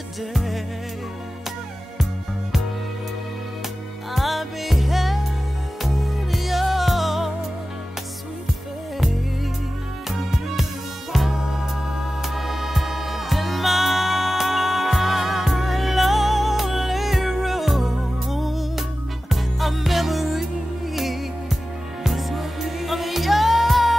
yesterday.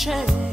change.